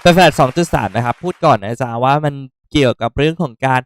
แฟดสองจุดสามนะครับ พูดก่อนนะจ๊ะว่ามันเกี่ยวกับเรื่องของการ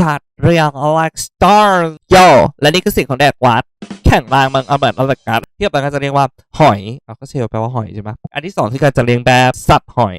จัดเรียง like star โยและนี่คือสิ่งของแดกวัด แข่งรางบางเอาแบบเอาแบบการเทียบกันก็จะเรียกว่าหอยเอาก็เชลแปลว่าหอยใช่ไหมอันที่สองที่การจะเรียงแบบสัตว์หอย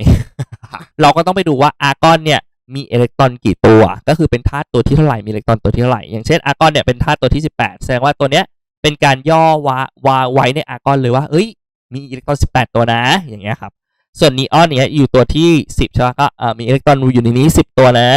เราก็ต้องไปดูว่าอาร์กอนเนี่ยมีอิเล็กตรอนกี่ตัว ก็คือเป็นธาตุตัวที่เท่าไหร่มีอิเล็กตรอนตัวที่เท่าไหร่ อย่างเช่นอาร์กอนเนี่ยเป็นธาตุตัวที่ 18 แสดงว่าตัวเนี้ยเป็นการย่อวาวาไว้ในอาร์กอนเลยว่าเอ้ยมีอิเล็กตรอน 18 ตัวนะ อย่างเงี้ยครับ ส่วนนีออนเนี่ยอยู่ตัวที่ 10ใช่ไหมก็มีอิเล็กตรอนอยู่ในนี้ 10 ตัวนะ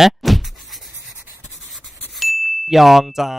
ยองจ้า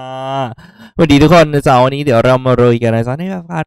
สวัสดีทุกคนนะจ๊ะวันนี้เดี๋ยวเรามารุยกันนะจ๊ะในแบบการ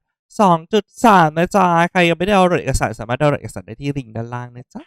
2.3 นะจ๊ะ ใครยังไม่ได้เอาโหลดเอกสารสามารถเอาโหลดเอกสารได้ที่ลิงก์ด้านล่างนะจ๊ะ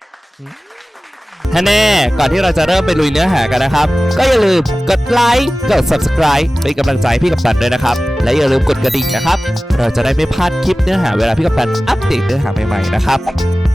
อืมท่าแน่ก่อนที่เราจะเริ่มไปลุยเนื้อหากันนะครับ ก็อย่าลืมกดไลค์กด subscribe เป็นกำลังใจให้พี่กับตันด้วยนะครับ และอย่าลืมกดกระดิ่งนะครับ เราจะได้ไม่พลาดคลิปเนื้อหาเวลาพี่กับตันอัปเดตเนื้อหาใหม่ๆนะครับ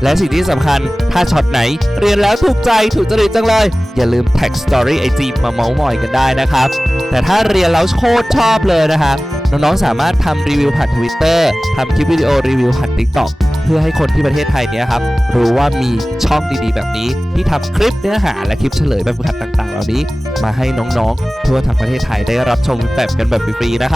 และสิ่งที่สำคัญถ้าช็อตไหน เรียนแล้วถูกใจถูกจริตจังเลย อย่าลืม tag story IG มาเมาส์มอยกันได้นะครับ แต่ถ้าเรียนแล้วโคตรชอบเลยนะครับ น้องๆ สามารถทำรีวิวผ่าน Twitter ทำคลิปวิดีโอรีวิวผ่าน TikTok เพื่อให้คนที่ประเทศไทยเนี้ยครับ รู้ว่ามีช่องดีๆ แบบนี้ ที่ทำคลิปเนื้อหาและคลิปเฉลยแบบฝึกหัดต่างๆ เหล่านี้ มาให้น้องๆ ทั่วทั้งประเทศไทยได้รับชมแบบกันแบบฟรีๆ นะค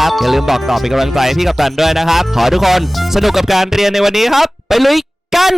รับ อย่าลืมบอกต่อเป็นกำลังใจพี่กับตันด้วยนะครับ ขอทุกคนสนุกกับการเรียนในวันนี้ครับ ไปลุยกัน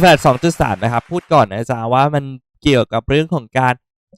แฟดสองจุดสามนะครับ พูดก่อนนะจ๊ะว่ามันเกี่ยวกับเรื่องของการ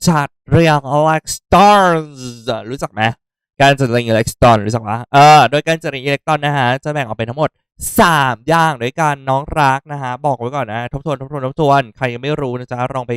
จัดเรียง like stars รู้จักไหม การจัดเรียงอิเล็กตรอนรู้จักปะเออโดยการจัดเรียงอิเล็กตรอนนะฮะจะแบ่งออกเป็นทั้งหมด 3 อย่างด้วยกันน้องรักนะฮะบอกไว้ก่อนนะทบทวนทบทวนทบทวนใครยังไม่รู้นะจ๊ะลองไป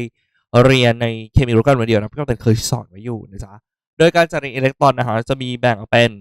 เรียนในเคมีรู้กันวันเดียวนะพี่ก็เป็นเคยสอนไว้อยู่นะจ๊ะโดยการจัดเรียงอิเล็กตรอนนะฮะจะมีแบ่งออกเป็น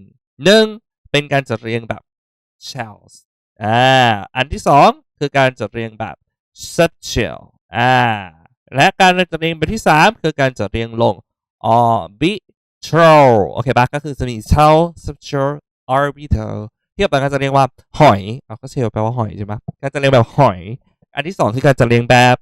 1. เป็นการจัดเรียงแบบ shells อ่าอันที่2คือการจัดเรียงแบบ subshell อ่าและการจัดเรียงแบบที่3คือการจัดเรียงลง orbital โอเคปะก็คือจะมี shell subshell orbital ทียบกันก็จะเรียกว่าหอยเอาก็เชลแปลว่าหอยใช่ไหมการจะเรียงแบบหอย อันที่สองคือการจะเรียงแบบ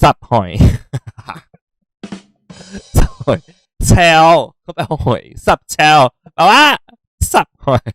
สับหอยสับหอยเชลก็แปลว่าหอย สับเชลแปลว่าสับหอย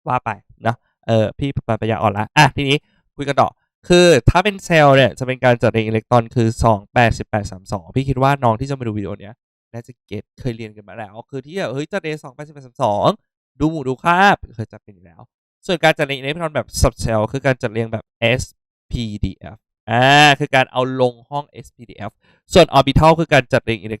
ว่าไปนะเออพี่ปัญญาอ่อนละอะทีนี้คุยกันต่อ คือถ้าเป็นเซลล์เนี่ยจะเป็นการจัดเรียงอิเล็กตรอนคือ2 8 18 3 2พี่คิดว่าน้องที่จะมาดูวิดีโอเนี้ยน่าจะเก็ตเคยเรียนกันมาแล้ว คือที่แบบเฮ้ยจัดเรียง2 8 18 3 2ดูหมู่ดูคาบเคยจัดเป็นอยู่แล้ว ส่วนการจัดเรียงอิเล็กตรอนแบบ subcell คือการจัดเรียงแบบ SPDF อ่าคือการเอาลงห้อง SPDF ส่วน orbital คือการจัดเรียงอิเล็ก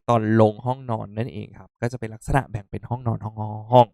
ตรอนลงห้องนอนนั่นเองครับ ก็จะเป็นลักษณะแบ่งเป็นห้องนอนห้องห้อง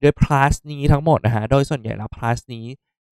โดย plus นี้ทั้งหมดนะฮะ โดยส่วนใหญ่แล้ว plus นี้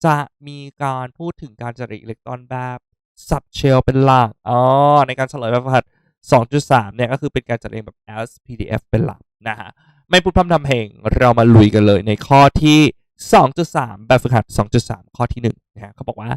จะมีการพูดถึงการจัดเรียงอิเล็กตรอนแบบ subshell เป็นหลักอ๋อในการเฉลยแบบฝึกหัด2.3 เนี่ย ก็คือเป็นการจัดเรียงแบบ SPDF เป็นหลักนะฮะ ไม่พูดพร่ำทำเพลงเรามาลุยกันเลยในข้อที่ 2.3 แบบฝึกหัด 2.3 ข้อที่ 1 นะฮะเขาบอกว่า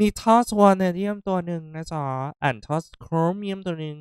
มีทอสวาเนเดียมตัวหนึ่งนะจ๊ะอ่านทอสโครเมียมตัวหนึ่ง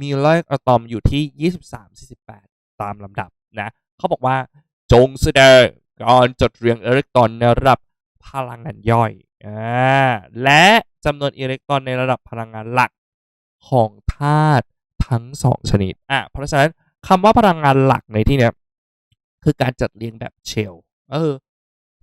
มีเลขอะตอมอยู่ที่ 23-48 ตามลำดับนะเขาบอกว่าจงแสดงการจัดเรียงอิเล็กตรอนในระดับ พลังงานย่อยอและจำนวนอิเล็กตรอนในระดับพลังงานหลักของธาตุทั้งสองชนิดอะเพราะฉะนั้นคำว่าพลังงานหลักในที่เนี้ยคือการจัดเรียงแบบเชลเออ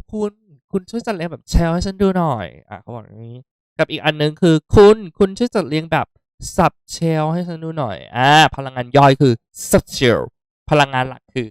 คุณคุณช่วยจัดเรียงแบบเชลให้ฉันดูหน่อยอะเขาบอกอย่างนี้ กับอีกอันหนึงคือคุณคุณช่วยจัดเรียงแบบสับเชลให้ฉันดูหน่อยอ่าพลังงานย่อยคือ sub shell พลังงานหลักคือ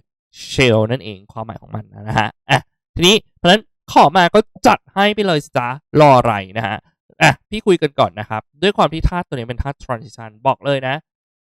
เชลนั่นเองความหมายของมันนะฮะอะทีนี้เพราะฉะนั้น ขอมาก็จัดให้ไปเลยสิจ้ารออะไรนะฮะอะพี่คุยกันก่อนนะครับ ด้วยความที่ธาตุตัวนี้เป็นธาตุ transition บอกเลยนะ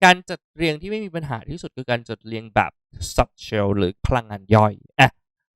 การจัดเรียงที่ไม่มีปัญหาที่สุดคือการจัดเรียงแบบ sub shell หรือพลังงานย่อยอะ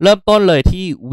เริ่มต้นเลยที่ V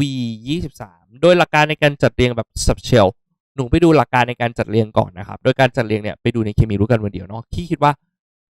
23โดยหลักการในการจัดเรียงแบบ sub shell หนูไปดูหลักการในการจัดเรียงก่อนนะครับ โดยการจัดเรียงเนี่ยไปดูในเคมีรู้กันวันเดียวเนาะที่คิดว่า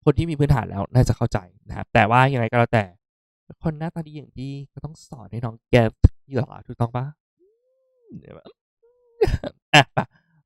คนที่มีพื้นฐานแล้วน่าจะเข้าใจนะครับแต่ว่ายังไงก็แล้วแต่ คนหน้าตาดีอย่างพี่ก็ต้องสอนให้น้องแก อยู่หรอถูกต้องปะเดี๋ยวแบบอะ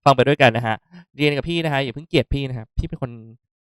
ฟังไปด้วยกันนะฮะเรียนกับพี่นะฮะอย่าเพิ่งเกลียดพี่นะครับพี่เป็นคน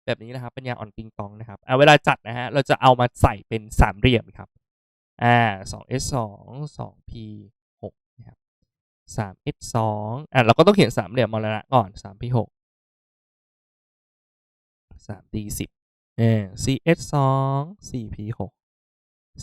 แบบนี้นะครับปัญญาอ่อนปิงปองนะครับอะเวลาจัดนะฮะเราจะเอามาใส่เป็นสามเหลี่ยมครับอ่าสอง s สองสอง p หกนะครับสาม s สองอะเราก็ต้องเขียนสามเหลี่ยมมรณะก่อนสาม p หกสาม d สิบเออ c s สองสี่ p หก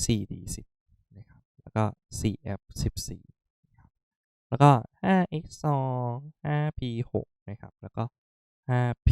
4D 10นะครับ แล้วก็ 4F 14แล้วก็ 5x 2 5p 6นะครับ แล้วก็ 5p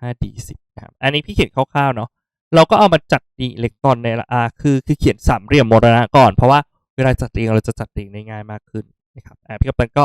5d 10นะครับ อันนี้พี่เขียนคร่าวๆเนาะ เราก็เอามาจัดอิเล็กตรอนในละอาคือ คือเขียนสามเหลี่ยมมรณะก่อน เพราะว่าเวลาจัดเรียงเราจะจัดเรียงได้ง่ายมากขึ้นนะครับ อ่าพี่กัปตันก็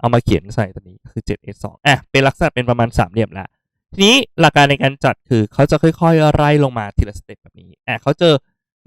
เอามาเขียนใส่ตัวนี้คือ 7s 2อะ เป็นลักษณะเป็นประมาณสามเหลี่ยมละทีนี้หลักการในการจัดคือเขาจะค่อยๆไล่ลงมาทีละสเต็ปแบบนี้อะเขาเจอ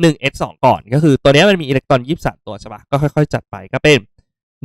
1s 2ก่อนก็คือตัวนี้มันมีอิเล็กตรอน23 ตัวใช่ปะก็ค่อยๆ จัดไปก็เป็น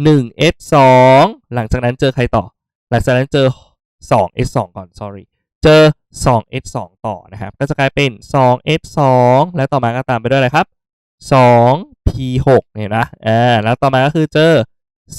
1s 2หลังจากนั้นเจอใครต่อ หลังจากนั้นเจอ 2s 2ก่อน sorry เจอ 2s 2ต่อนะครับ ก็จะกลายเป็น 2s 2แล้วต่อมาก็ตามไปด้วยอะไรครับ 2p 6เห็นปะอ่าแล้วต่อมาก็คือเจอ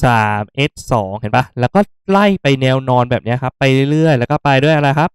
3s 2เห็นปะแล้วก็ไล่ไปแนวนอนแบบนี้ครับ ไปเรื่อยๆ แล้วก็ไปด้วยอะไรครับ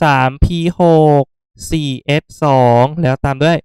3p 6 4s 2แล้วตามด้วย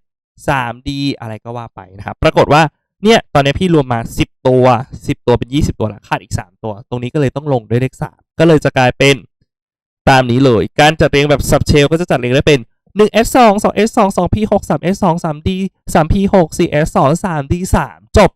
3d อะไรก็ว่าไปนะครับ ปรากฏว่าเนี่ยตอนนี้พี่รวมมา 10 ตัว 10 ตัวเป็น 20 ตัวแล้วขาดอีก 3 ตัว ตรงนี้ก็เลยต้องลงด้วยเลข 3 ก็เลยจะกลายเป็นตามนี้เลย การจัดเรียงแบบสับเชลก็จะจัดเรียงได้เป็น 1s 2 2s 2 2p 6 3s 2 3d 3p 6 4s 2 3d 3จบ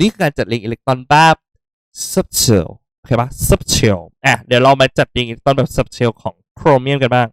นี่คือการจัดเรียงอิเล็กตรอนแบบซับเชลโอเคปะซับเชลอะเดี๋ยวเรามาจัดเรียงอิเล็กตรอนแบบซับเชลของโครเมียมกันบ้าง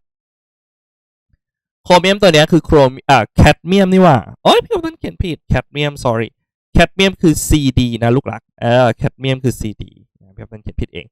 โครเมียมตัวนี้คือโครมอ่าแคดเมียมนี่ว่าโอ้ยพี่กัปตันเขียนผิดแคดเมียม sorry แคดเมียมคือ CD นะลูกหลักเออแคดเมียมคือ CD นะพี่กัปตันเขียนผิดเอง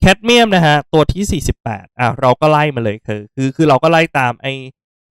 แคดเมียมนะฮะตัวที่ 48อะเราก็ไล่มาเลยคือคือคือเราก็ไล่ตามไอ้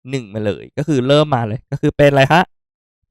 หนึ่งมาเลยก็คือเริ่มมาเลยก็คือเป็นอะไรฮะ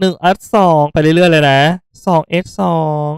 หนึ่ง s สองไปเรื่อยๆเลยนะสอง s สอง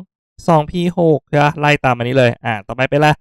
สอง p หกใช่ปะไล่ตามมานี้เลยอะต่อไปเป็นอะ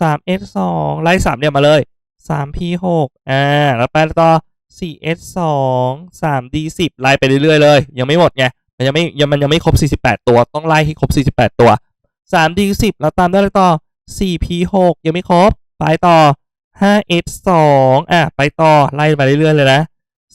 สาม s สองไล่สามเนี่ยมาเลยสาม p หกอ่าแล้วไปต่อ สี่ s สองสาม d สิบไล่ไปเรื่อยๆเลย ยังไม่หมดไงมันยังไม่ยังมันยังไม่ครบ 48 ตัว ต้องไล่ให้ครบ 48 ตัว 3d 10แล้วตามด้วยอะไรต่อ 4p 6ยังไม่ครบ ไปต่อ 5s 2อะไปต่อไล่ไปเรื่อยๆเลยนะ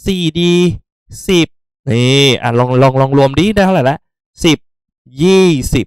4d 10นี่อะลองลองลองรวมดิได้เท่าไหร่ละ10 20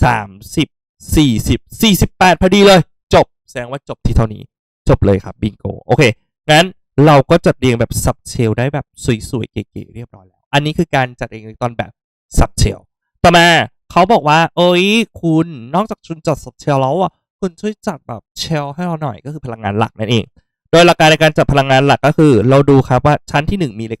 30 40 48 พอดีเลย จบแสดงว่าจบที่เท่านี้จบเลยครับบิงโกโอเคงั้น เราก็จัดเรียงแบบซับเชลได้แบบสวยๆเก๋ๆเรียบร้อยแล้ว อันนี้คือการจัดเรียงตอนแบบซับเชลต่อมาเขาบอกว่า เอ้ยคุณนอกจากคุณจัดซับเชลแล้วอะคุณช่วยจัดแบบเชลให้เราหน่อยก็คือพลังงานหลักนั่นเอง โดยหลักการในการจัดพลังงานหลักก็คือ เราดูครับว่าชั้นที่ 1 มีอิเล็ก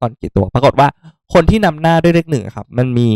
ตรอนกี่ตัว ปรากฏว่าคนที่นำหน้าด้วยเลขหนึ่งครับ มันมี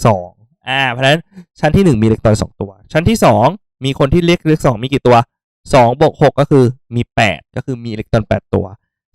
2อ่าเพราะฉะนั้นชั้นที่ 1 มีอิเล็กตรอน2ตัว ชั้นที่ 2 มีคนที่เลขเลข2มีกี่ตัว2บวก6ก็คือมี 8 ก็คือมีอิเล็กตรอน 8 ตัว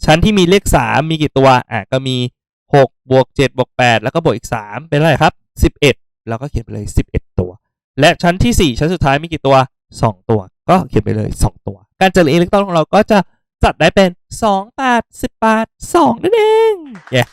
ชั้นที่มีเลข 3 มีกี่ตัว อะ ก็มี 6 บวก 7 บวก 8 แล้วก็บวกอีก 3 เป็นไรครับ 11แล้วก็เขียนไปเลย 11 ตัว และชั้นที่ 4 ชั้นสุดท้ายมีกี่ตัว 2 ตัว ก็เขียนไปเลย 2 ตัว การจัดเรียงอิเล็กตรอนของเราก็จะจัดได้เป็น2 8 18 2นั่นเองเย้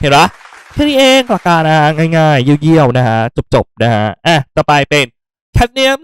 เห็นปะแค่นี้เองหลักการนะฮะง่ายๆ เยี่ยวๆ นะฮะ จบๆ นะฮะ อะ ต่อไปเป็นแคดเนียม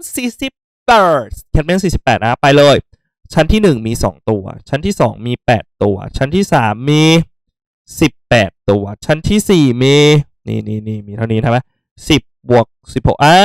48แคดเนียม48 นะ ไปเลย ชั้นที่ 1 มี 2 ตัว ชั้นที่ 2 มี 8 ตัว ชั้นที่ 3 มี 18 ตัว ชั้นที่ 4 มี นี่นี่นี่มีเท่านี้ใช่ไหม10บบวก16อ่า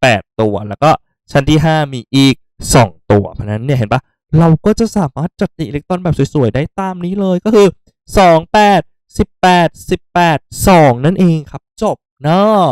18ตัว แล้วก็ชั้นที่ 5 มีอีก 2 ตัว เพราะฉะนั้นเนี่ยเห็นปะเราก็จะสามารถจัดอิเล็กตรอนแบบสวยๆ ได้ตามนี้เลยก็คือ 2 8 18 18 2 นั่นเองครับจบเนาะ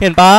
เห็นปะ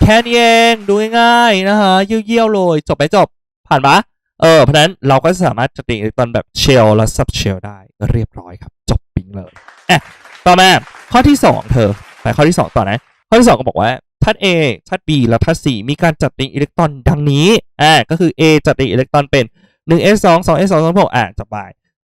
แค่นี้เอง ดูง่ายๆนะฮะเยี่ยวๆเลย จบไปจบ ผ่านปะ เออเพราะนั้นเราก็สามารถจัดอิเล็กตรอนแบบเชลและซับเชลได้เรียบร้อยครับ จบปิงเลยอะต่อมาข้อที่ 2 เธอไปข้อที่ 2 ต่อนะ ข้อที่ 2 ก็บอกว่าธาตุ A ธาตุ B และธาตุ C มีการจัดเรียงอิเล็กตรอนดังนี้อ่าก็คือ A จัดเรียงอิเล็กตรอนเป็น 1s 2 2s 2 2 6อ่าจบไป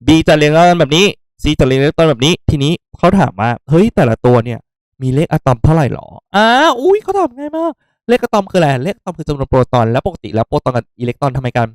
B จัดเรียงอิเล็กตรอนแบบนี้ C จัดเรียงอิเล็กตรอนแบบนี้ ทีนี้เขาถามว่าเฮ้ยแต่ละตัวเนี่ยมีเลขอะตอมเท่าไหร่หรออ่าอุ้ยเขาตอบง่ายมากเลขอะตอมคืออะไรเลขอะตอมคือจำนวนโปรตอนแล้วปกติแล้วโปรตอนกับอิเล็กตรอนทำไมกัน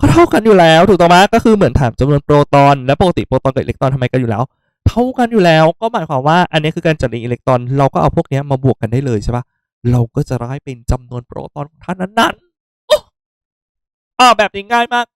ก็เท่ากันอยู่แล้วถูกต้องไหมก็คือเหมือนถามจำนวนโปรตอนและปกติโปรตอนกับอิเล็กตรอนทำไมกันอยู่แล้ว เท่ากันอยู่แล้วก็หมายความว่าอันนี้คือการจัดเรียงอิเล็กตรอนเราก็เอาพวกนี้มาบวกกันได้เลยใช่ปะเราก็จะได้เป็นจำนวนโปรตอนของท่านนั้นๆอ้อ่าแบบนี้ง่ายมาก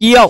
เยี่ยว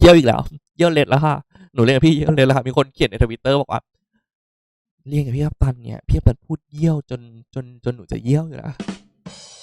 เยี่ยวอีกแล้ว เยี่ยวเล็ดแล้วค่ะหนูเรียกพี่เยี่ยวเล็ดแล้วค่ะมีคนเขียนในทวิตเตอร์บอกว่าเรียกกับพี่กัปตันเนี่ยพี่กัปตันพูดเยี่ยวจนจนจนหนูจะเยี่ยวอยู่แล้ว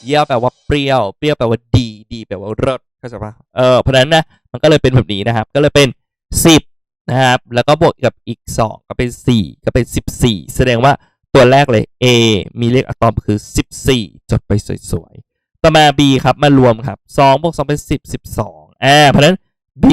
เยี่ยวแปลว่าเปรี้ยว เปรี้ยวแปลว่าดี ดีแปลว่าเลิศเข้าใจปะเออ เพราะนั้นนะ มันก็เลยเป็นแบบนี้นะครับ ก็เลยเป็นสิบนะครับ แล้วก็บวกกับอีกสองก็เป็นสี่ก็เป็นสิบสี่แสดงว่าตัวแรกเลย A มีเลขอะตอมคือสิบสี่จดไปสวยๆ ต่อมา B ครับ มารวมครับ2บวก2เป็น 10 12อ่าเพราะนั้น B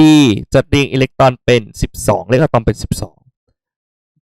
จะเรียงอิเล็กตรอนเป็น 12 เลขอะตอมเป็น 12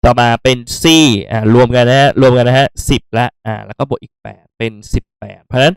ต่อมาเป็น C อ่ารวมกันนะฮะรวมกันนะฮะ10ละอ่าแล้วก็บวกอีก 8 เป็น 18 เพราะฉะนั้น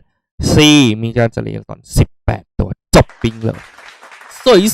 C มีการจะเรียงอิเล็กตรอน 18 ตัวจบปิ้งเลย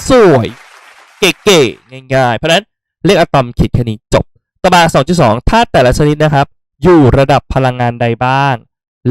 สวยๆ เก๋ๆง่ายๆ เพราะฉะนั้นเลขอะตอมขีดแค่นี้จบ ต่อมา 2.2 ถ้าแต่ละชนิดนะครับ อยู่ระดับพลังงานใดบ้าง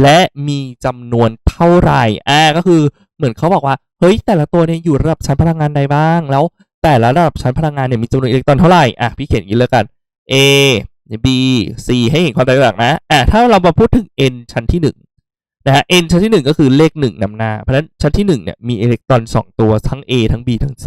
และมีจำนวนเท่าไหร่อ่าก็คือเหมือนเขาบอกว่าเฮ้ยแต่ละตัวเนี่ยอยู่ระดับชั้นพลังงานใดบ้างแล้ว แต่ละระดับชั้นพลังงานเนี่ยมีจำนวนอิเล็กตรอนเท่าไหร่อะพี่เขียนอย่างนี้เลยกัน A B C ให้เห็นความแตกต่างนะอะถ้าเรามาพูดถึง N ชั้นที่1นะฮะ N ชั้นที่ 1 ก็คือเลข 1นำหน้า เพราะฉะนั้นชั้นที่ 1 เนี่ยมีอิเล็กตรอน 2 ตัวทั้ง A ทั้ง B ทั้ง C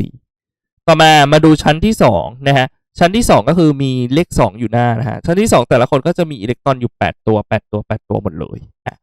ต่อมามาดูชั้นที่2นะฮะชั้นที่ 2 ก็คือมีเลข 2 อยู่หน้านะฮะชั้นที่ 2 แต่ละคนก็จะมีอิเล็กตรอนอยู่ 8 ตัว 8 ตัว 8 ตัวหมดเลยอะ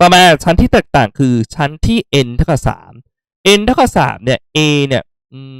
ต่อมาชั้นที่แตกต่างคือชั้นที่ n เท่ากับ3 n เท่ากับ3เนี่ย a เนี่ย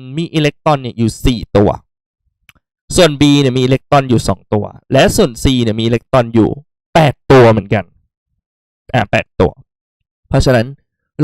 มมีอิเล็กตรอนเนี่ยอยู่ 4 ตัว ส่วน b เนี่ยมีอิเล็กตรอนอยู่ 2 ตัว และส่วน c เนี่ยมีอิเล็กตรอนอยู่ 8 ตัวเหมือนกัน อ่า8ตัว เพราะฉะนั้น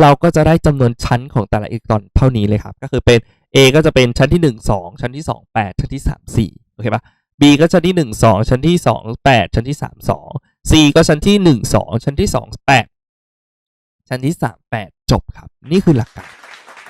เราก็จะได้จำนวนชั้นของแต่ละอิเล็กตรอนเท่านี้เลยครับ ก็คือเป็น A ก็จะเป็นชั้นที่ 1 2 ชั้นที่ 2 8 ชั้นที่ 3 4 โอเคปะ B ก็ชั้นที่ 1 2 ชั้นที่ 2 8 ชั้นที่ 3 2 C ก็ชั้นที่ 1 2 ชั้นที่ 2 8 ชั้นที่ 3 8 จบครับ นี่คือหลักการ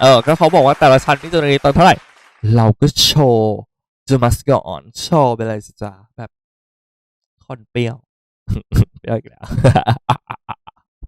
เออก็เขาบอกว่าแต่ละชั้นมีจำนวนอิเล็กตรอนเท่าไหร่ เราก็โชว์ จูมัสกอนโชว์ไปเลยสิจ้าแบบคอนเปรี้ยวเปรี้ยวอีกแล้ว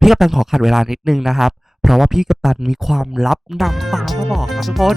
พี่กัปตันขอขัดเวลานิดนึงนะครับ เพราะว่าพี่กัปตันมีความลับนำฟ้ามาบอกครับทุกคน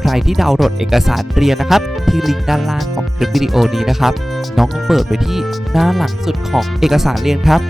ใครที่ดาวน์โหลดเอกสารเรียนนะครับ ที่ลิงก์ด้านล่างของคลิปวิดีโอนี้นะครับ น้องก็เปิดไปที่หน้าหลังสุดของเอกสารเรียนครับ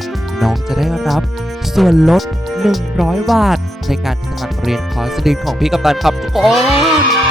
น้องจะได้รับส่วนลด 100 บาท ในการสมัครเรียนคอร์สเรียนของพี่กัปตันครับทุกคน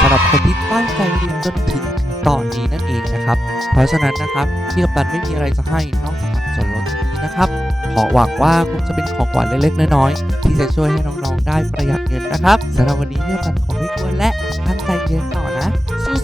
สำหรับคนที่ตั้งใจเรียนจนถึง ตอนนี้นั่นเองนะครับ เพราะฉะนั้นนะครับพี่กัปตันไม่มีอะไรจะให้นอกจากส่วนลดนี้นะครับขอหวังว่าคงจะเป็นของขวัญเล็กๆน้อยๆที่จะช่วยให้น้องๆได้ประหยัดเงินนะครับสำหรับวันนี้พี่กัปตันขอไม่ควรและตั้งใจเรียนต่อนะ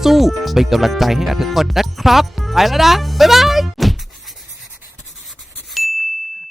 สู้ๆเป็นกำลังใจให้กับทุกคนนะครับ ไปแล้วนะบ๊ายบาย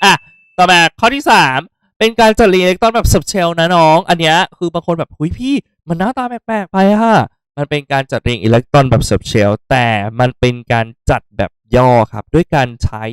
อะต่อมาข้อที่ 3 เป็นการจัดเรียงอิเล็กตรอนแบบสับเชลนะน้อง อันเนี้ยคือบางคนแบบหุยพี่ มันหน้าตาแปลกๆไปค่ะ มันเป็นการจัดเรียงอิเล็กตรอนแบบสับเชลแต่มันเป็นการจัดแบบย่อครับ ด้วยการใช้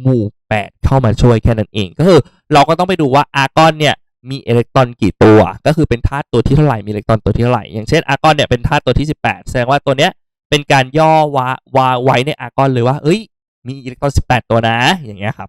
หมู่ 8 เข้ามาช่วยแค่นั้นเอง ก็คือเราก็ต้องไปดูว่าอาร์กอนเนี่ยมีอิเล็กตรอนกี่ตัว ก็คือเป็นธาตุตัวที่เท่าไหร่มีอิเล็กตรอนตัวที่เท่าไหร่ อย่างเช่นอาร์กอนเนี่ยเป็นธาตุตัวที่ 18 แสดงว่าตัวเนี้ยเป็นการย่อวาวาไว้ในอาร์กอนเลยว่าเอ้ย มีอิเล็กตรอน 18 ตัวนะ อย่างเงี้ยครับ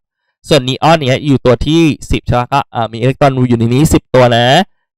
ส่วนนีออนเนี่ยอยู่ตัวที่ 10ใช่ไหมก็มีอิเล็กตรอนอยู่ในนี้ 10 ตัวนะ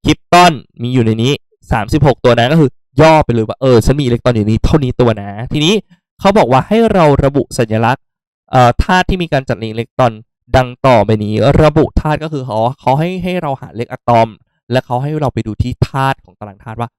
คริปตันมีอยู่ในนี้ 36 ตัวนะก็คือ ย่อไปเลยว่าเออฉันมีอิเล็กตรอนอยู่นี้เท่านี้ตัวนะ ทีนี้เขาบอกว่าให้เราระบุสัญลักษณ์เอ่อธาตุที่มีการจัดเรียงอิเล็กตรอนดังต่อไปนี้ ระบุธาตุก็คือเขาเขาให้ให้เราหาเลขอะตอม และเขาให้เราไปดูที่ธาตุของตารางธาตุว่า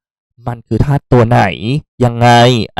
มันคือธาตุตัวไหนยังไง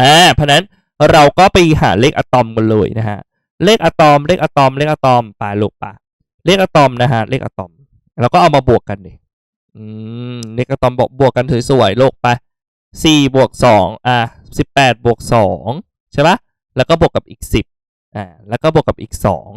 อ่าเพราะนั้นเราก็ไปหาเลขอะตอมกันเลยนะฮะเลขอะตอมเลขอะตอมเลขอะตอมป่าลูกป่าเลขอะตอมนะฮะเลขอะตอมแล้วก็เอามาบวกกันดิอืมเลขอะตอมบวกบวกกันสวยๆโลกไป สี่บวกสองอะสิบแปดบวกสองใช่ปะแล้วก็บวกกับอีกสิบอ่าแล้วก็บวกกับอีกสอง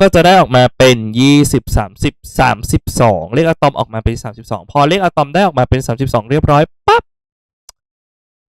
ก็จะได้ออกมาเป็นยี่สิบสามสิบสามสิบสองเลขอะตอมออกมาเป็นสามสิบสองพอเลขอะตอมได้ออกมาเป็นสามสิบสองเรียบร้อยปั๊บ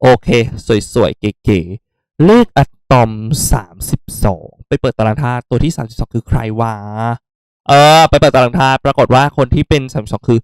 โอเค สวยๆ เก๋ๆเลขอะตอม 32 ไปเปิดตารางธาตุตัวที่ 32 คือใครวะเออไปเปิดตารางธาตุปรากฏว่าคนที่เป็น 32 คือ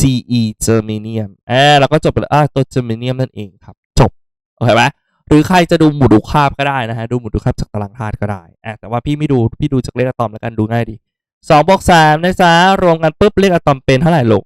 Ge germanium อ่าแล้วก็จบไปเลยอ่าตัว germanium นั่นเองครับ จบ โอเคไหมหรือใครจะดูหมู่ดูคาบก็ได้นะฮะ ดูหมู่ดูคาบจากตารางธาตุก็ได้อ่าแต่ว่าพี่ไม่ดู พี่ดูจากเลขอะตอมแล้วกันดูง่ายดี2บวก3นะจ๊ะรวมกันปุ๊บเลขอะตอมเป็นเท่าไหร่ลูก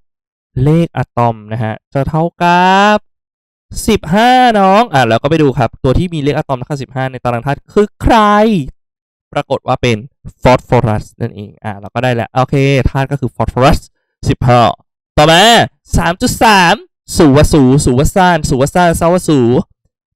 เลขอะตอมนะฮะ จะเท่ากับสิบห้าน้อง อะแล้วก็ไปดูครับ ตัวที่มีเลขอะตอมราคาสิบห้าในตารางธาตุคือใคร ปรากฏว่าเป็นฟอสฟอรัสนั่นเอง อะเราก็ได้แล้ว โอเค ธาตุก็คือฟอสฟอรัสสิบห้า ต่อมาสามจุดสามสูวสู สูวซาน สูวซานซาวสู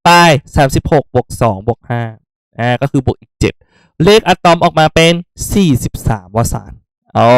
ไปสามสิบหกบวกสองบวกห้าอ่าก็คือบวกอีกเจ็ดเลขอะตอมออกมาเป็นสี่สิบสามวสานอ๋อ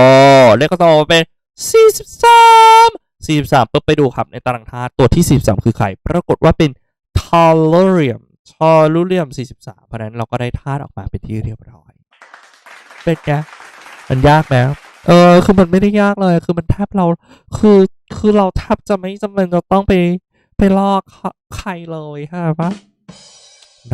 เลขอะตอมออกมาเป็นสี่สิบสาม43ปุ๊บไปดูครับในตารางธาตุตัวที่ 43 คือใคร ปรากฏว่าเป็นทอลลูเรียมทอลลูเรียม 43 เพราะฉะนั้นเราก็ได้ธาตุออกมาเป็นที่เรียบร้อย เป็นไงมันยากไหม เออ คือมันไม่ได้ยากเลย คือมันแทบเรา คือ คือเราแทบจะไม่จำเป็นจะต้องไป ไปลอกใครเลยค่ะปะ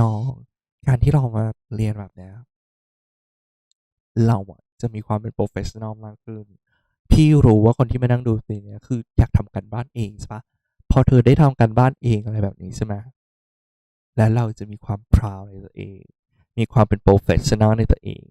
น้อง การที่เรามาเรียนแบบเนี้ย เราอะจะมีความเป็นโปรเฟชชั่นอลมากขึ้น พี่รู้ว่าคนที่มานั่งดูสิ่งนี้คืออยากทำกันบ้านเองใช่ปะพอเธอได้ทำกันบ้านเองอะไรแบบนี้ใช่ไหมแล้วเราจะมีความพราวในตัวเอง มีความเป็นโปรเฟชชั่นอลในตัวเอง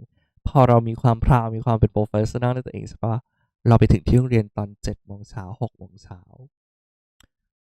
พอเรามีความพราวมีความเป็นโปรเฟชชั่นอลในตัวเองใช่ปะเราไปถึงที่โรงเรียนตอนเจ็ดโมงเช้าหกโมงเช้า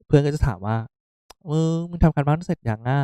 เพื่อนก็จะถามว่าเออมึงทำการบ้านเสร็จยังอะ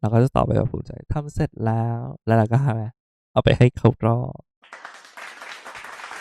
เราก็จะตอบไปแบบภูมิใจทำเสร็จแล้ว แล้วเราก็ทำไงเอาไปให้เขารอ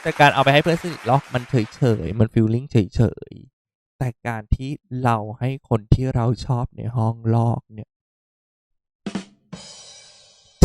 แต่การเอาไปให้เพื่อนสนิทล็อกมันเฉยเฉยมันฟิลลิ่งเฉยเฉยแต่การที่เราให้คนที่เราชอบในห้องลอกเนี่ย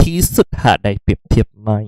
ที่สุดหาใดเปรียบเทียบไม่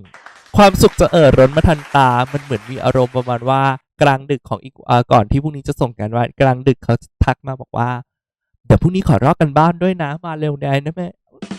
ความสุขจะเอ่อร้นมาทันตา มันเหมือนมีอารมณ์ประมาณว่า กลางดึกของอีกอก่อนที่พรุ่งนี้จะส่งกันว่ากลางดึกเขาทักมาบอกว่าเดี๋ยวพรุ่งนี้ขอรอกกันบ้านด้วยนะมาเร็วได้นะแม่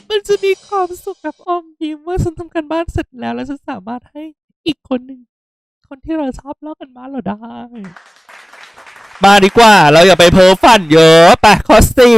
มันจะมีความสุขแบบอมยิ้มว่าฉันทำกันบ้านเสร็จแล้ว แล้วฉันสามารถให้อีกคนหนึ่งคนที่เราชอบลอกกันบ้านเราได้ มาดีกว่า เราอย่าไปเพ้อฝันเยอะไปคอสตี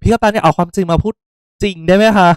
พี่กัปตันเนี่ยเอาความจริงมาพูดจริงได้ไหมคะ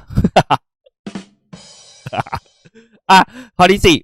อะข้อที่สี่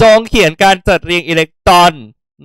จงเขียนการจัดเรียงอิเล็กตรอน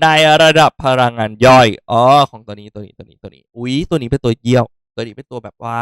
ในระดับพลังงานย่อย อ๋อ ของตัวนี้ตัวนี้ตัวนี้ตัวนี้ อุ๊ย ตัวนี้เป็นตัวเยี่ยว ตัวนี้เป็นตัวแบบว่า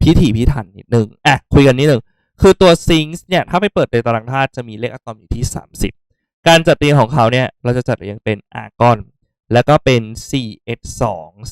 พิถีพิถันนิดนึง อะ คุยกันนิดนึง คือตัวซิงส์เนี่ย ถ้าไปเปิดในตารางธาตุจะมีเลขอะตอมอยู่ที่ 30 การจัดเรียงของเขาเนี่ย เราจะจัดเรียงเป็นอาร์กอน แล้วก็เป็น CS2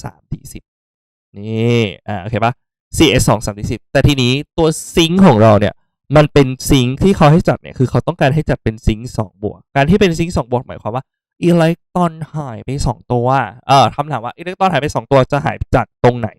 3 10 นี่ อ่า โอเคปะ CS2 3 10 แต่ทีนี้ตัวซิงค์ของเราเนี่ย มันเป็นซิงที่เขาให้จัดเนี่ยคือเขาต้องการให้จัดเป็นซิงสองบวก การที่เป็นซิงสองบวกหมายความว่าอิเล็กตรอนหายไปสองตัว เอ่อคำถามว่าอิเล็กตรอนหายไปสองตัวจะหายจากตรงไหน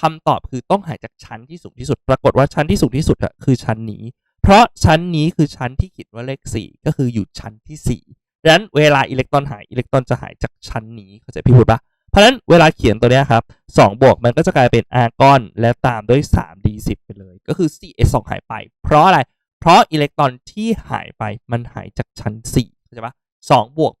คำตอบคือต้องหายจากชั้นที่สูงที่สุด ปรากฏว่าชั้นที่สูงที่สุดอะคือชั้นนี้ เพราะชั้นนี้คือชั้นที่ขีดว่าเลขสี่ก็คืออยู่ชั้นที่สี่ดังนั้นเวลาอิเล็กตรอนหายอิเล็กตรอนจะหายจากชั้นนี้ เข้าใจพี่พูดปะ เพราะฉะนั้นเวลาเขียนตัวนี้ครับ2บวกมันก็จะกลายเป็นอาร์กอน และตามด้วย 3d10 ไปเลย ก็คือ CS2 หายไป เพราะอะไร เพราะอิเล็กตรอนที่หายไปมันหายจากชั้น4เข้าใจปะ2บวกแ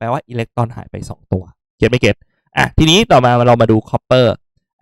ปลว่าอิเล็กตรอนหายไป 2 ตัว เก็ตไม่เก็ตอะทีนี้ต่อมาเรามาดูคอปเปอร์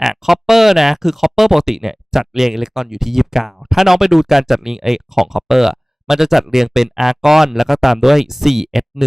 อะคอปเปอร์นะคือคอปเปอร์ปกติเนี่ยจัดเรียงอิเล็กตรอนอยู่ที่ 29 ถ้าน้องไปดูการจัดเรียงไอของคอปเปอร์มันจะจัดเรียงเป็นอาร์กอน แล้วก็ตามด้วย CS1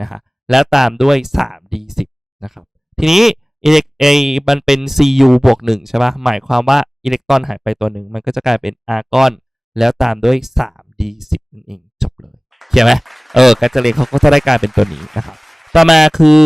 นะฮะแล้วตามด้วย 3d10 นะครับทีนี้ อิเล็กเอมันเป็น Cu บวกหนึ่งใช่ปะหมายความว่าอิเล็กตรอนหายไปตัวหนึ่งมันก็จะกลายเป็นอาร์กอน แล้วตามด้วย 3d10 นั่นเองจบเลยเข้าไหมเออการจัดเรียงเขาก็จะได้กลายเป็นตัวนี้นะครับต่อมาคือ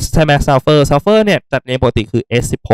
S ใช่ไหมซัลเฟอร์ซัลเฟอร์เนี่ยจัดเรียงปกติคือ S16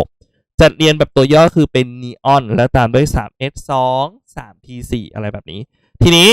จัดเรียงแบบตัวย่อคือเป็นนีออนแล้วตามด้วย 3S2 3T4 อะไรแบบนี้ ทีนี้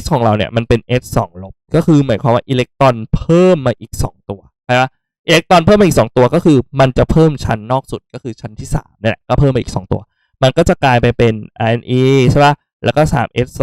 S ของเราเนี่ยมันเป็น S2 ลบ ก็คือหมายความว่าอิเล็กตรอนเพิ่มมาอีก 2 ตัวใช่ปะ อิเล็กตรอนเพิ่มมาอีก 2 ตัวก็คือ มันจะเพิ่มชั้นนอกสุดก็คือชั้นที่3นี่แหละก็เพิ่มมาอีก 2 ตัว มันก็จะกลายไปเป็น RNA ใช่ปะแล้วก็ 3S2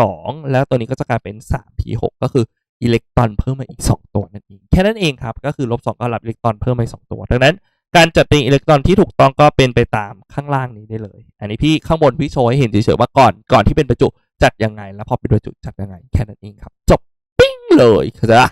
แล้วตัวนี้ก็จะกลายเป็น 3P6 ก็คืออิเล็กตรอนเพิ่มมาอีก 2 ตัวนั่นเองแค่นั้นเองครับ ก็คือลบ2ก็รับอิเล็กตรอนเพิ่มมาอีก2ตัว ดังนั้นการจัดเรียงอิเล็กตรอนที่ถูกต้องก็เป็นไปตามข้างล่างนี้ได้เลย อันนี้พี่ข้างบนพี่โชว์ให้เห็นเฉยๆว่าก่อนก่อนที่เป็นบรรจุจัดยังไง แล้วพอเป็นบรรจุจัดยังไงแค่นั้นเองครับ จบปิ้งเลยเข้าใจปะ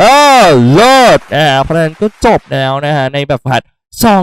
เออเลิศนะฮะเพราะฉะนั้นก็จบแล้วนะฮะในแบบผัด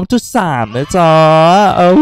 2.3 นะจ๊ะเอ้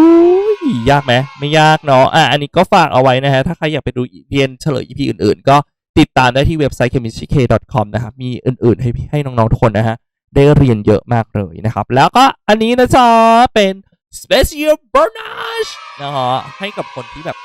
ยยากไหมไม่ยากเนาะอะอันนี้ก็ฝากเอาไว้นะฮะ ถ้าใครอยากไปดูเรียนเฉลย EP อื่นๆ ก็ติดตามได้ที่เว็บไซต์ chemistryk.com นะครับ มีอื่นๆ ให้ให้น้องๆ ทุกคนนะฮะ ได้เรียนเยอะมากเลยนะครับ แล้วก็อันนี้นะจ๊ะเป็น special bonus นะฮะให้กับคนที่แบบ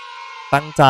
ตั้งใจ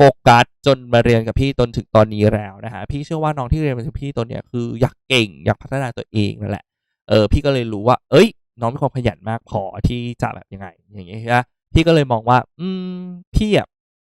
ฟกัสจนมาเรียนกับพี่จนถึงตอนนี้แล้วนะฮะพี่เชื่อว่าน้องที่เรียนกับพี่ตัวเนี้ยคืออยากเก่งอยากพัฒนาตัวเองนั่นแหละเออพี่ก็เลยรู้ว่า เอ้ย น้องมีความขยันมากพอที่จะแบบยังไง อย่างเงี้ยใช่พี่ก็เลยมองว่า อืมพี่อะ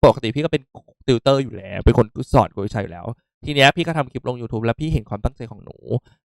ปกติพี่ก็เป็นติวเตอร์อยู่แล้ว เป็นคนสอนกวยชัยอยู่แล้ว ทีเนี้ยพี่ก็ทำคลิปลง YouTube แล้วพี่เห็นความตั้งใจของหนู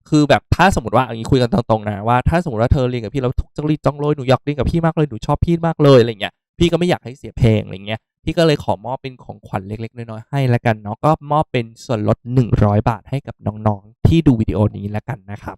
คือแบบถ้าสมมติว่าอย่างนี้คุยกันตรงๆนะว่าถ้าสมมติว่าเธอเรียนกับพี่แล้วทุกจังรีจ้องเลยหนูอยากเรียนกับพี่มากเลยหนูชอบพี่มากเลยอะไรเงี้ย พี่ก็ไม่อยากให้เสียเพลงอะไรเงี้ยพี่ก็เลยขอมอบเป็นของขวัญเล็ก ๆ น้อยๆให้แล้วกันเนาะก็มอบเป็นส่วนลด 100 บาทให้กับน้องๆ ที่ดูวิดีโอนี้แล้วกันนะครับ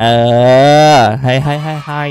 เออให้ให้ให้ให้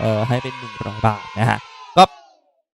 เออให้เป็น 100 บาทนะฮะก็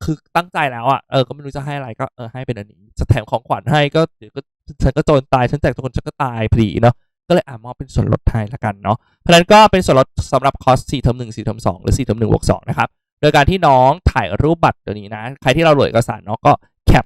คือตั้งใจแล้วอะเออก็ไม่รู้จะให้อะไรก็เออให้เป็นอันนี้จะแถมของขวัญให้ก็เดี๋ยวก็ฉันก็โจรตายฉันแจกทุกคนฉันก็ตายพอดีเนาะก็เลยอ่ามอบเป็นส่วนลดให้ละกันเนาะเพราะนั้นก็เป็นส่วนลดสำหรับคอร์ส4เทอม1 4เทอม2หรือ4เทอม1บวก2นะครับ ดยการที่น้องถ่ายรูปบัตรตัวนี้นะ ใครที่เราโหลดเอกสารเนาะก็แคป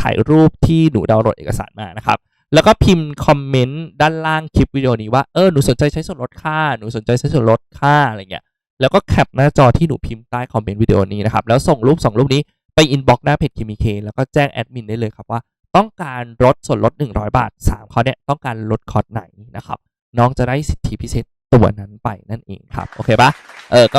ถ่ายรูปที่หนูดาวน์โหลดเอกสารมานะครับ แล้วก็พิมพ์คอมเมนต์ด้านล่างคลิปวิดีโอนี้ว่า เออ หนูสนใจใช้ส่วนลดค่า หนูสนใจใช้ส่วนลดค่าอะไรเงี้ย แล้วก็แคปหน้าจอที่หนูพิมพ์ใต้คอมเมนต์วิดีโอนี้นะครับ แล้วส่งรูป 2 รูปนี้ไปอินบ็อกซ์หน้าเพจคิมิเค แล้วก็แจ้งแอดมินได้เลยครับว่า ต้องการลดส่วนลด 100 บาท3เขาเนี่ยต้องการลดคอร์สไหนนะครับ น้องจะได้สิทธิพิเศษ ตัวนั้นไปนั่นเองครับโอเคปะเออก็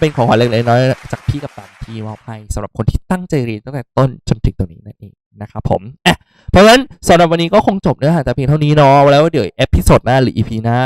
เป็นของขวัญเล็กๆน้อยๆจากพี่กับตันที่มอบให้สำหรับคนที่ตั้งใจเรียนตั้งแต่ต้นจนถึงตรงนี้นั่นเองนะครับผมอะเพราะฉะนั้นสำหรับวันนี้ก็คงจบเนื้อหาแต่เพียงเท่านี้เนาะแล้วเดี๋ยวเอพิโซดหน้าหรือ EP หน้า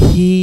พี่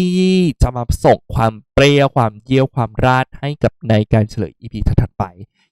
จะมาส่งความเปรี้ยวความเยี่ยวความราดให้กับในการเฉลย EP ถัดไป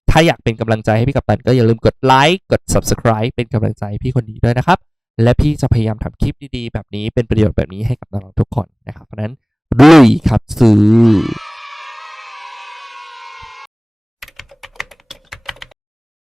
ถ้าอยากเป็นกำลังใจให้พี่กับตันก็อย่าลืมกดไลค์กด subscribe เป็นกำลังใจพี่คนนี้ด้วยนะครับและพี่จะพยายามทำคลิปดีๆ แบบนี้เป็นประโยชน์แบบนี้ให้กับน้องๆทุกคนนะครับเพราะฉะนั้น ลุยครับซื้อ